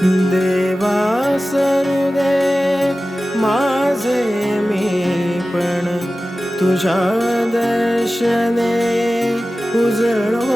देवा सरुदे माझे मी पण तुझ्या दर्शने उजळो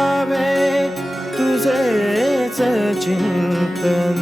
तुझेच चिंतन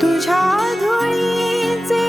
तुझ्या धुळीचे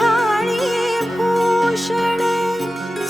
भाणी भूषण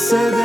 सदा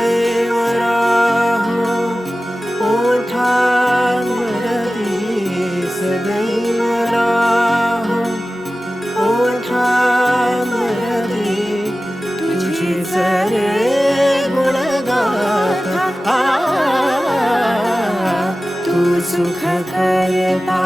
सुख करता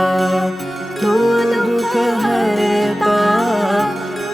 तू दुख हरता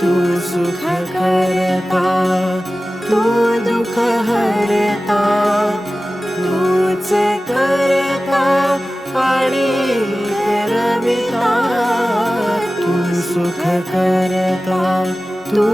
तू सुख करता तू दुख हरता तूच करता आणि करविता तू सुख करता तू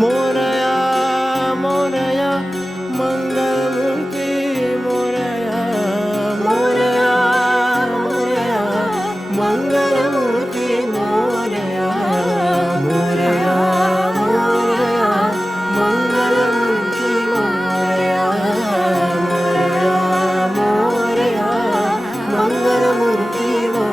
मोरया मोरया मङ्गलमूर्ति मोरया मोरया मोरया मङ्गलमूर्ति मोरया